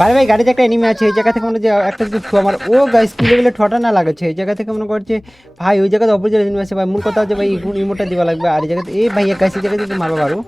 ভাই ভাই, গাড়িতে একটা এনিমি আছে, এই জায়গা থেকে মনে হচ্ছে একটা যদি ঠু আমার ও গাইস কি লেভেলে ঠটা না লাগাচ্ছে, এই জায়গা থেকে মনে করছে, ভাই, ওই জায়গাতে অপোজিট এনিমি আছে, ভাই, মূল কথা হচ্ছে, ভাই ইমোটা দিবা লাগবে। আর এই জায়গাতে এই ভাই গাইস এই জায়গাতে যদি মারবা পারো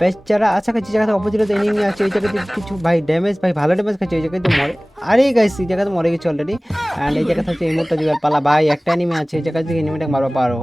বেচারা আচ্ছা কাছে জায়গাতে অপোজিট এনিমি আছে, এই জায়গাতে কিছু ভাই ড্যামেজ ভাই, ভালো ড্যামেজ খাচ্ছে, এই জায়গাতে মরে আরে গাইস এই জায়গাতে মরে গেছে অলরেডি অ্যান্ড এই জায়গাতে হচ্ছে ইমোটটা দিবার পালা। ভাই, একটা এনিমি আছে, এই জায়গা থেকে এনিমিটা মারবা পারো।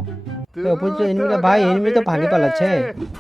অপোজিট এনিমিটা ভাই এনিমি তো ভাগে পালাচ্ছে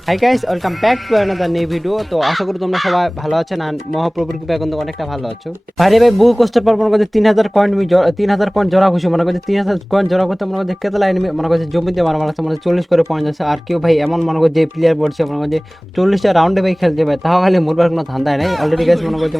hi guys welcome back to another new video তো আশা করি তোমরা সবাই ভালো আছেন আর মহাপ্রভুর কৃপা এখন অনেকটা ভালো আছো ভাই ভাই বহু কষ্টের পর মনে করছে তিন হাজার কয়েন তিন হাজার কয়েন জোড়া খুশি মনে করছে তিন হাজার কয়েন জোড়া করতে মনে করছে কেতলা এনিমি মনে করছে জমিতে মারা মারা মনে চল্লিশ করে পয়েন্ট আছে আর কেউ ভাই এমন মনে করছে প্লেয়ার পড়ছে মনে করছে চল্লিশটা রাউন্ডে ভাই খেলছে ভাই তাও খালি মরবার কোনো ধান্দায় নাই অলরেডি গাইস মনে করছে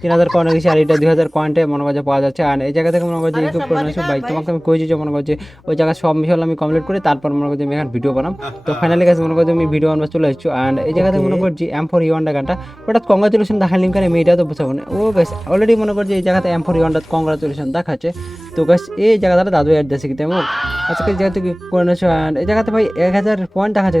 তিন হাজার কয়েন গেছে আর এটা দুই হাজার কয়েন্টে মনে করছে পাওয়া যাচ্ছে আর এই জায়গা থেকে মনে করছে ইউটিউব করে ভাই তোমাকে আমি কইছি যে মনে করছে ওই জায়গায় সব মিশাল আমি কমপ্লিট করে তারপর মনে করছি আমি এখন ভিডিও বানাম। তো ফাইনালি গাইস মনে করছি আমি ভিডিও বানাবার চলে এসেছি অ্যান্ড এই জায়গাতে মনে করছি এম ফোর ইউয়ানটা গানটা ওটা কংগ্রাচুলেশন দেখা লিঙ্ক করে মেয়েটা তো বুঝাবো না। ও গাইস অলরেডি মনে করছি এই জায়গাতে এম ফোর ইউয়ানটা কংগ্রাচুলেশন দেখাচ্ছে। তো গাইস এই জায়গাটা দাদু অ্যাড যাচ্ছে কি তেমন আজকে এই জায়গা থেকে করে নিয়েছো এই জায়গাতে ভাই এক হাজার পয়েন্ট দেখাচ্ছে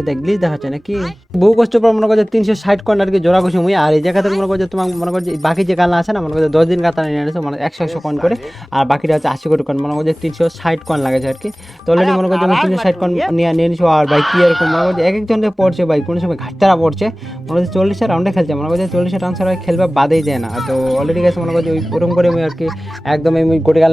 দেখ গ্লিচ দেখাচ্ছে নাকি বহু কষ্ট পর মনে করছে তিনশো ষাট আর কি জোড়া করছি মুই আর এই জায়গা থেকে মনে করছে তোমার মনে করছে বাকি যে গান আছে না মনে করছে দশ দিন কাতার নিয়ে এনেছো মানে একশো একশো কয়েন করে আর বাকিটা হচ্ছে আশি কোটি কয়েন মনে করছে তিনশো ষাট কয়েন লাগেছে আর কি তো অলরেডি মনে করছে আমি তিনশো ষাট কয়েন নিয়ে নিয়ে নিছো আর ভাই কি এরকম মনে করছে এক একজনকে পড়ছে ভাই কোনো সময় ঘাটতারা পড়ছে মনে হচ্ছে চল্লিশটা রাউন্ডে খেলছে মনে করছে চল্লিশটা রাউন্ড ছাড়া খেলবে বাদেই দেয় না তো অলরেডি গেছে মনে করছে ওই ওরকম করে আমি আর কি একদম আমি গোটে গান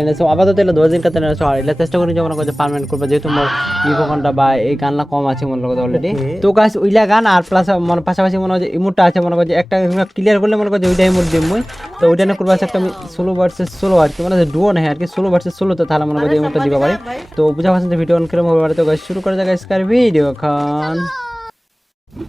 এনেছো আপাতত এলে দশ দিন কাতার এনেছো আর এটা চেষ্টা করি যে মনে করছে পারমানেন্ট করবে যেহেতু মোর ইভোকনটা বা এই গানটা কম আছে মনে করছে অলরেডি তো গাছ ওইলা গান আর প্লাস মানে পাশাপাশি মনে হচ্ছে ইমোটটা আছে মনে করছে একটা ক্লিয়ার করলে মনে করছে ওইটা ইমোট দিম মুই তো ওইটা না করব একটা আমি ষোলো ভার্সেস ষোলো আর কি মানে ডুও না আর কি ষোলো ভার্সেস ষোলো তো তাহলে মনে করছে ইমোটটা দিবা পারে। তো বুঝা পাচ্ছেন যে ভিডিও অন করে মোবাইল তো গাছ শুরু করে যায় গাছ ভিডিও খান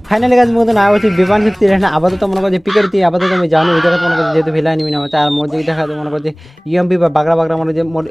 ফাইনালি গাছ মতো না হচ্ছে বিমান শক্তি এখানে আপাতত মনে করছে পিকের দিয়ে আপাতত আমি জানি ওই জায়গাতে মনে করছি যেহেতু ভেলা নিবি না আর মোর দিকে দেখা মনে করছে ইএমপি বা বাগড়া বাগড়া মনে যে মোর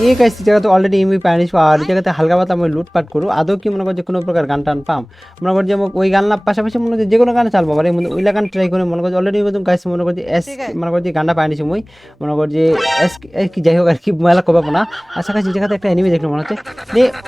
এই গাছ জায়গাতে অলরেডি ইএমপি পাই নিছো আর এই জায়গাতে হালকা পাতা আমি লুটপাট করু আদৌ কি মনে করছে কোনো প্রকার গান টান পাম মনে করছে মোক ওই গান না পাশাপাশি মনে করছে যে কোনো গান চালবো পারে ওই গান ট্রাই করে মনে করছে অলরেডি মতন গাছ মনে করছে এস মনে করছে গানটা পাই নিছি মুই মনে করছে এস কি যাই হোক আর কি মেলা কবে না আশা কাছে জায়গাতে একটা এনিমি দেখল মনে হচ্ছে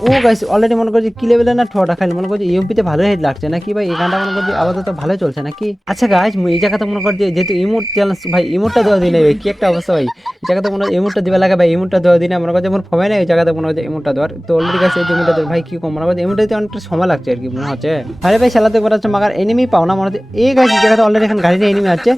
ও গাছ অলরেডি মনে করছে কি লেভেলে না ঠোঁটা খাইলে মনে করছে ইএমপিতে ভালো হেড লাগছে না কি ভাই এই গানটা মনে করছে আপাতত ভালো চলছে নাকি আচ্ছা গাছ এই জায়গাতে মনে করছে যেহেতু ইমোট চ্যালেঞ্জ ভাই ইমোটটা দেওয়া দিনে কি একটা অবস্থা ভাই এই জায়গাতে মনে হয় ইমোটটা দিবা লাগে ভাই ইমোটটা দেওয়া দিনে মনে করছে আমার ফমে না এই জায়গাতে মনে হচ্ছে ইমোটটা দেওয়ার তো অলরেডি গাছ এই ইমোটটা দেওয়ার ভাই কি কম মনে করছে ইমোটটা দিতে অনেকটা সময় লাগছে আর কি মনে হচ্ছে আরে ভাই চালাতে পারা হচ্ছে মাগার এনিমি পাও না মনে হচ্ছে এই গাছ এই জায়গাতে অলরেডি এখন গাড়িতে এনিমি আছে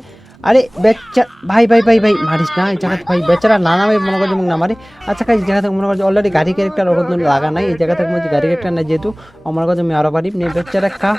আরে বেচা ভাই ভাই ভাই ভাই মারিস না এই জায়গাতে ভাই বেচারা না নামে মনে করছে না মারে আচ্ছা কাজ জায়গা থেকে মনে করছে অলরেডি গাড়ি ক্যারেক্টার ওরকম লাগা নাই এই জায়গা থেকে মনে হচ্ছে গাড়ি ক্যারেক্টার নাই যেহেতু আমার কাছে আমি আরও পারি নিয়ে বেচারা কা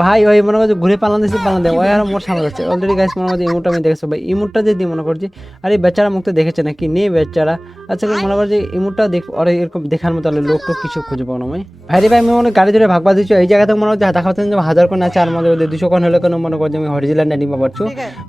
ভাই ওই মনে করছে ঘুরে পালান দিয়েছে পালান দেয়। ওই আর মোট সামনে যাচ্ছে। অলরেডি গাইস মনে করছে ইমোটটা আমি দেখেছ। ভাই ইমোটটা যদি মনে করছি আরে বেচারা মুখতে দেখেছে নাকি? নে বেচারা। আচ্ছা মনে করছে ইমোটটা দেখ ওরা এরকম দেখার মতো হলে লোক টোক কিছু খুঁজে পাবো না আমি ভাই রে ভাই আমি মনে গাড়ি ধরে ভাগবা দিচ্ছি। এই জায়গা থেকে মনে হচ্ছে দেখা হচ্ছে যে হাজার কোন আছে আর মধ্যে দুশো কোন হলে কেন মনে করছে আমি হরিজিল্যান্ডে নিবা পারছ।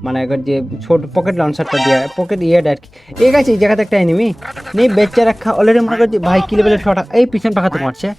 মানে একবার যে ছোট পকেট লঞ্চারটা দিয়ে পকেট ইয়ে আর কি। এই গাছ এই জায়গাতে একটা এনিমি নে বেচারা খা অলরেডি মনে করছে ভাই কি লেভেলের ছটা এই পিছন পাখাতে মারছে।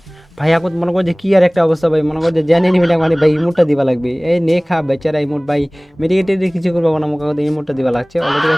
ভাই এখন মনে করছে কি আর একটা অবস্থা ভাই, মনে করছে জানি নিবি মানে ভাই, ইমোটটা দিবা লাগবে। এই নে খা বেচারা ইমোট, ভাই মেডিকেটের কিছু করব না, আমাকে ইমোটটা দিবা লাগছে। অলরেডি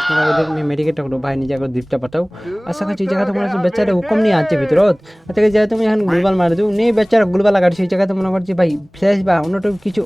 মনে মেডিকেটটা করব, ভাই, নিজে দ্বীপটা পাঠাও। আশা করছি এই জায়গাতে মনে হচ্ছে বেচারা হুকম নিয়ে আছে ভিতরত। আচ্ছা যাই তুমি এখন গুলবাল মারে দিও নে বেচারা গুলবাল লাগাচ্ছি সেই জায়গাতে মনে করছি ভাই ফ্রেশ বা অন্যটা কিছু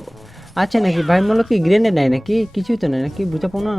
আছে নাকি? ভাই মনে কি গ্রেনেড নাই নাকি? কিছুই তো নাই নাকি? বুঝতে পারো না।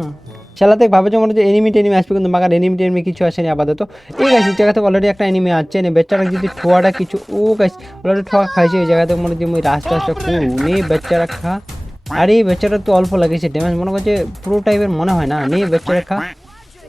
খেলাতে ভাবে যে মনে হচ্ছে এনিমি টেনিমি আসবে কিন্তু মাগার এনিমি টেনিমি কিছু আসেনি আপাতত। এই গাছ জায়গাতে অলরেডি একটা এনিমি আছে না। বেচারা যদি ঠোয়াটা কিছু, ও গাছ অলরেডি ঠোয়া খাইছে ওই জায়গাতে। মনে হচ্ছে ওই রাস্তা রাস্তা নে, বেচারা খা। আরে, বেচারা তো অল্প লাগেছে ড্যামেজ মনে করছে পুরো টাইপের মনে হয় না। নে, বেচারা খা।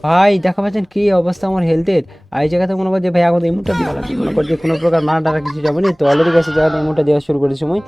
ভাই দেখা পাচ্ছেন কি অবস্থা আমার হেলথের আর এই জায়গাতে মনে করছে ভাই এখন ইমোটা দেওয়া লাগবে মনে করছে কোনো প্রকার মারা টারা কিছু যাবে না, তো অলরেডি গেছে জায়গাতে ইমোটা দেওয়া শুরু করেছে সময়।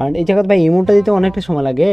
আর এই জায়গাতে ভাই ইমোটা দিতে অনেকটা সময় লাগে।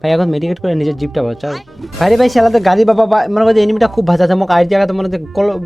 ভাই, এখন মেডিকেট করে নিজের জিপটা বাঁচাও। ভাই ভাই সালাতে গাড়ি বাবা মনে করছে এনিমিটা খুব ভাজা চমক, আর জায়গাতে মনে হচ্ছে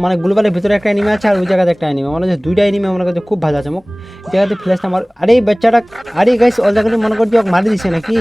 মানে গ্লোবালের ভিতরে একটা এনিমি আছে, আর ওই জায়গাতে একটা এনিমি মনে হচ্ছে দুইটা এনিমি মনে করছে খুব ভাজা চমক। জায়গাতে ফ্ল্যাশটা মার। আরে বাচ্চাটা, আরে গাইস অল জায়গাতে মনে করছে মারি দিছে নাকি?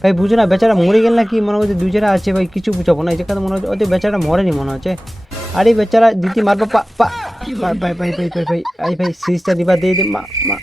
ভাই বুঝো না, বেচারা মরে গেল না কি মনে হচ্ছে দুই জেরা আছে ভাই, কিছু বুঝাবো না। এই কথা মনে হচ্ছে ওদের বেচারা মরেনি মনে হচ্ছে। আরে বেচারা, দিদি মারবো, পা পা। ভাই ভাই ভাই ভাই ভাই আই ভাই, সিরিজটা দিবা, দিয়ে দে, মা মা।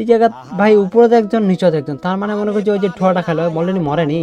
এই জায়গা, ভাই, উপরে একজন নিচত একজন। তার মানে মনে করছে ওই যে ঠোয়াটা খেলো অলরেডি মরেনি।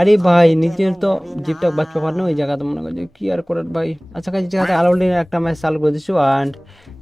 আরে ভাই, নিজের তো জিপটা বাঁচতে পার না, ওই জায়গাতে মনে করছে কি আর করার ভাই? আচ্ছা কাছে জায়গাতে অলরেডি একটা ম্যাচ চালু করে দিচ্ছি অ্যান্ড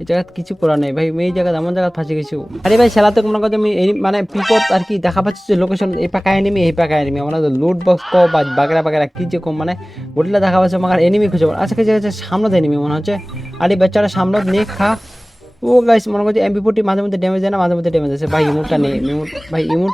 এই জায়গাতে কিছু করার নেই। ভাই, এই জায়গাতে এমন জায়গায় ফাঁসে গেছি। আরে ভাই খেলাতে মনে করছে আমি এই মানে পিকত আর কি দেখা পাচ্ছি যে লোকেশন এই পাকা এনিমি এই পাকা এনিমি আমরা লুট বক্স ক বা বাগড়া বাগড়া কি যে কম মানে গোটলা দেখা পাচ্ছে আমার এনিমি খুঁজে। আচ্ছা কাছে জায়গাতে সামনে এনিমি মনে হচ্ছে। আরে বেচারা সামনে নিয়ে খা। ও গাইস মনে করছে এমপি ফোর্টি মাঝে মধ্যে ড্যামেজ দেয় না, মাঝে মধ্যে ড্যামেজ আছে ভাই ইমুটটা নেই ইমুট ভাই ইমুট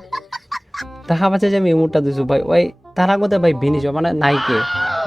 দেখা পাচ্ছে যে আমি ইমুটটা দিছো ভাই। ওই তার মধ্যে ভাই ভিনিস মানে নাইকে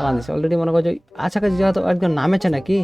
বাংলাদেশ অলরেডি মনে করছে আচ্ছা কাছে যেহেতু একদম নামেছে নাকি?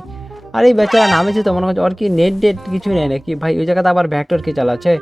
আরে, এই বেচারা নামেছে তো, মনে করছে, ওর কি নেট ডেট কিছু নেই নাকি? ভাই, ওই জায়গাতে আবার ভ্যাক্টর কি চালাচ্ছে?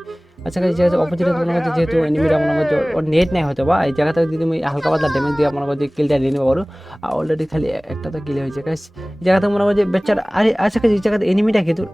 আচ্ছা কাছে যেহেতু অপোজিটে মনে করছে, যেহেতু এনিমিটা মনে করছে, ওর নেট নেই হয়তো, বা এই জায়গাতে যদি তুমি হালকা পাতলা ড্যামেজ দিয়ে, মনে করছে কিলটা নিয়ে নিতে পারো। আর অলরেডি খালি একটা তো কিল হয়েছে গাইস এই জায়গাতে মনে করছে, বেচারা, আরে আচ্ছা কাছে, এই জায়গাতে এনিমিটা কিন্তু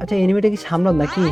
আচ্ছা এনিমিটা কি সামলাম নাকি?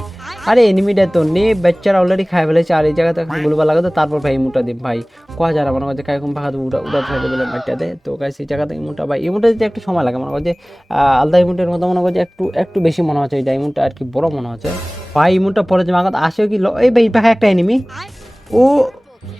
আরে এনিমিটা তো নে বাচ্চারা অলরেডি খাই ফেলেছে। আর এই জায়গাতে এখন গুলবা লাগাতো তারপর ভাই ইমুটা দিন ভাই। কোয়া যারা মনে করছে কাইরকম ভাগা উড়া উড়া ফেলে দিলে মাটিটাতে তো গাই সেই জায়গাতে ইমুটা ভাই ইমুটা দিতে একটু সময় লাগে মনে করছে আলাদা ইমুটের মতো মনে করছে একটু একটু বেশি মনে হচ্ছে। এই ইমুটা আর কি বড় মনে হচ্ছে। ভাই ইমুটা পরে যে মাগাত আসে কি ল- এই ভাই পাখা একটা এনিমি ও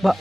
বা-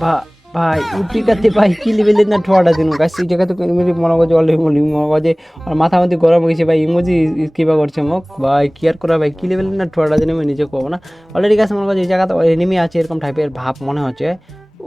বা- ভাই উঠিকাতে ভাই কি লেভেলের না ঠোয়াটা দিন। গাছ, এই জায়গাতে ইমোজি মনে করছে অলরেডি মনে করছে আর মাথা মধ্যে গরম হয়ে গেছে ভাই ইমোজি কিবা করছে মোক। ভাই কি আর করা ভাই কি লেভেলের না ঠোয়াটা দিন, আমি নিজে করব না। অলরেডি গাছ, মনে করছে এই জায়গাতে এনিমি আছে, এরকম টাইপের ভাব মনে হচ্ছে।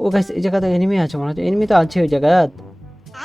ও গাছ, এই জায়গাতে এনিমি আছে মনে হচ্ছে এনিমি তো আছে ওই জায়গা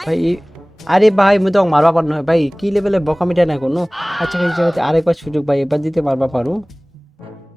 ভাই, আরে ভাই মুই তো মারবা পার নয় ভাই কি লেভেলের বকামিটা না কোনো। আচ্ছা এই জায়গাতে আরেকবার সুযোগ ভাই, এবার দিতে মারবা পারু।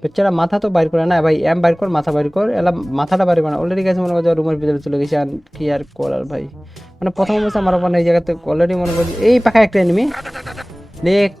বেচারা মাথা তো বাইর করে না ভাই, এম বাইর কর, মাথা বাইর কর, এলা মাথাটা বাইর করে না। অলরেডি গেছে মনে করছে রুমের ভিতরে চলে গেছে, আর কি আর করার ভাই? মানে প্রথম অবস্থা আমার মানে এই জায়গাতে অলরেডি মনে করছি, এই পাখা একটা এনিমি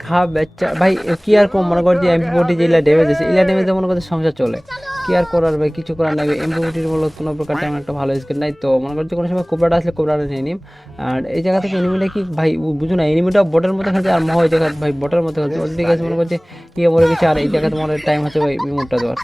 খা, বেচা। ভাই, কি আর কম মনে করছি এমপি ফোর্টি যে ইলা ড্যামেজ আছে ইলা ড্যামেজে মনে করছে সংসার চলে। কি আর করার ভাই, কিছু করার নাই এমপি ফোর্টির বলো, কোনো প্রকার তেমন একটা ভালো স্কিল নাই তো। মনে করছি কোনো সময় কোবরাটা আসলে কোবরাটা নিয়ে নিম। আর এই জায়গা থেকে এনিমিটা কি, ভাই বুঝো না এনিমিটা বটের মতো খেলছে আর মহা ওই জায়গা, ভাই বটের মতো খেলছে। অলরেডি গেছে, মনে করছে কি মরে গেছে, আর এই জায়গাতে মনে টাইম হচ্ছে ভাই ইমোটটা দেওয়ার।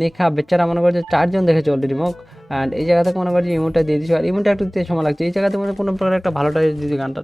নেখা বেচারা মনে করছে চারজন দেখেছে অলরেডি মুখ অ্যান্ড এই জায়গা থেকে মনে করছি ইমোটটা দিয়ে দিচ্ছি আর ইমোটটা একটু দিতে সময় লাগছে। এই জায়গাতে মনে কোনো প্রকার একটা ভালো টাইপ দিদি গানটা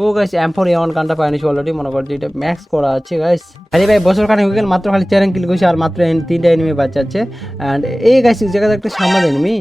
ও গাইস এম ফোর এমন গানটা পাইনি অলরেডি মনে করছি এটা ম্যাক্স করা আছে গাইস আরে ভাই, বছর খানে হয়ে গেল, মাত্র খালি চার কিল করছে, আর মাত্র তিনটা এনিমি বাচ্চা আছে অ্যান্ড এই গাইস জায়গাতে একটা সামনে এনিমি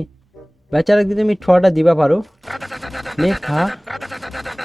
বেচারা যদি তুমি ঠোয়াটা দিবা পারো লেখা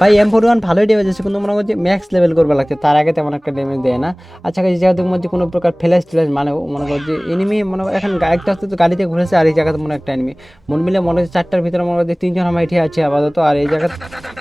ভাই এম ফোর ওয়ান ভালোই ড্যামেজ আছে কিন্তু মনে করছে ম্যাক্স লেভেল করবে লাগছে। তার আগে তেমন একটা ড্যামেজ দেয় না। আচ্ছা এই জায়গাতে মধ্যে কোনো প্রকার ফ্ল্যাশ ট্ল্যাশ মানে মনে করছে এনিমি মনে এখন একটা আস্তে তো গাড়িতে ঘুরেছে আর এই জায়গাতে মনে একটা এনিমি মন মিলে মনে হচ্ছে চারটার ভিতরে মনে করছে তিনজন আমার এঠে আছে আপাতত। আর এই জায়গাতে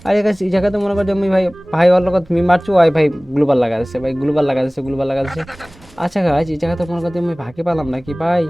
আর এই গাছ- এই জায়গাতে মনে করছে আমি ভাই ভাই ওর লগত তুমি মারছো আর ভাই গ্লোবাল লাগা যাচ্ছে ভাই গ্লোবাল লাগা যাচ্ছে গ্লোবাল লাগা যাচ্ছে আচ্ছা গাছ এই জায়গাতে মনে করছে আমি ভাগে পেলাম নাকি, ভাই?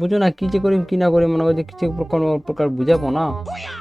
বুঝো না কি যে করিম কি না করি মনে করছে কিছু কোনো প্রকার বুঝাবো না।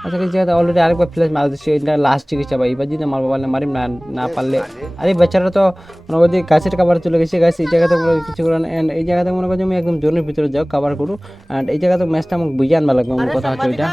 আচ্ছা জায়গাতে অলরেডি আরেকবার ফ্ল্যাশ মারা দিচ্ছে এটা লাস্ট চিকিৎসা ভাই এবার যদি মারবো পারলে মারিম না না পারলে। আরে। বাচ্চারা তো মনে করছে গাছের কাবার চলে গেছে গাছ এই জায়গাতে মনে কিছু করে না এই জায়গাতে মনে করছে আমি একদম জোনের ভিতরে যাও কাবার করু। অ্যান্ড এই জায়গাতে ম্যাচটা আমাকে বুঝে আনবা লাগবে আমার কথা হচ্ছে ওইটা।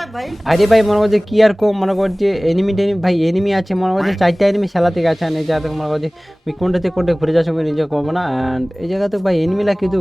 আরে ভাই মনে করছে কি আর কম মনে করছে এনিমি টেনিমি ভাই এনিমি আছে মনে করছে চারটা এনিমি খেলাতে গেছে and এই জায়গাতে মনে করছে আমি কোনটাতে কোনটা ঘুরে যাচ্ছি আমি নিজে করব না। অ্যান্ড এই জায়গাতে ভাই এনিমিলা কিন্তু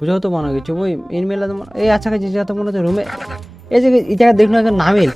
বুঝাও তো মনে কিছু, ওই এনিমিলা তো এই আচ্ছা কাছে জায়গাতে মনে হচ্ছে রুমে এই যে এই জায়গায় দেখুন একটা নামিল।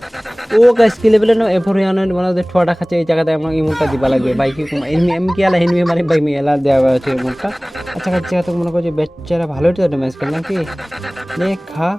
ও কি লেভেলের না এফোর ইয়ানের মনে হচ্ছে ঠোয়াটা খাচ্ছে, এই জায়গাতে আমার ইমোটটা দিবা লাগবে। ভাই কি কম এনিমি এমনি কি আলা এনিমি মানে মি এলা দেওয়া আছে ইমোটটা আচ্ছা কাছে জায়গাতে মনে করছে বেচারা ভালোই তো ড্যামেজ করে নাকি? খা।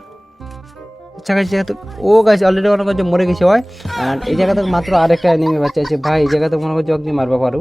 আচ্ছা গাছ জায়গাতে ও গাছ অলরেডি মনে করছে মরে গেছে হয় আর এই জায়গাতে মাত্র আরেকটা এনিমি বাচ্চা আছে। ভাই, এই জায়গাতে মনে করছে অগ্নি মারবা পারো।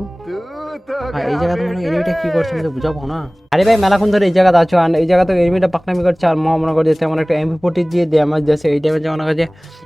আর এই জায়গাতে মনে এনিমিটা কি করছে আমি তো বুঝাবো না। আরে ভাই মেলাক্ষণ ধরে এই জায়গাতে আছো আর এই জায়গাতে এনিমিটা পাকনামি করছে আর মহা মনে করছে তেমন একটা এমপি ফোর্টি দিয়ে ড্যামেজ দিয়েছে এই ড্যামেজ মনে করছে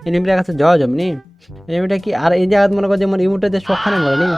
এনিমিটার কাছে যাওয়া যাবে নি। এনিমিটা কি আর এই জায়গাতে মনে করছে আমার ইমোটা যে সবখানে মরে নি।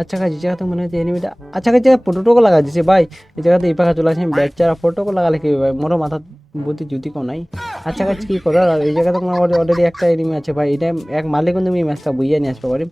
আচ্ছা কাজ এই জায়গাতে মনে হচ্ছে এনিমিটা আচ্ছা কাজ ফটোটোকো লাগা দিছে ভাই। এই জায়গাতে এই পাখা চলে আসে বেচারা ফটোকো লাগালে কি ভাই? মোরও মাথা বুদ্ধি জুতি কো নাই। আচ্ছা কাজ কি করার আর এই জায়গাতে মনে করছে অলরেডি একটা এনিমি আছে ভাই এটা এক মালিক কিন্তু আমি ম্যাচটা বুঝিয়ে নিয়ে আসতে পারি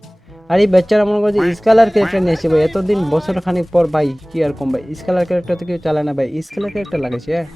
আর এই বাচ্চারা মনে করছে স্কালার ক্যারেক্টার নিয়ে এসে ভাই এতদিন বছর খানিক পর ভাই কি আর কম ভাই স্কালার ক্যারেক্টার তো কেউ চালায় না ভাই স্কালার ক্যারেক্টার লাগাইছে হ্যাঁ?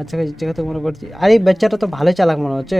আচ্ছা এই জায়গাতে মনে করছি আর এই বাচ্চাটা তো ভালো চালাক মনে হচ্ছে।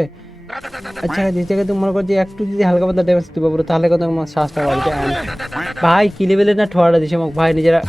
আচ্ছা এই জায়গাতে মনে করছি একটু যদি হালকা পাতলা ড্যামেজ দিতে পারব তাহলে কত আমার শ্বাসটা বাড়ছে ভাই কি লেভেলের না ঠোয়াটা দিছে আমাকে ভাই নিজেরা।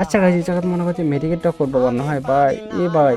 আচ্ছা গাছ এই জায়গাতে মনে করছি মেডিকেটটা করব না হয় ভাই এ ভাই।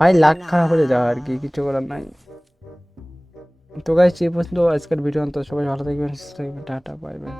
ভাই লাখ খারাপ হয়ে যাওয়া আর কি কিছু করার নাই। তো গাইছি এই পর্যন্ত আজকের ভিডিও তো সবাই ভালো থাকবেন, সুস্থ থাকবেন, টাটা বাই বাই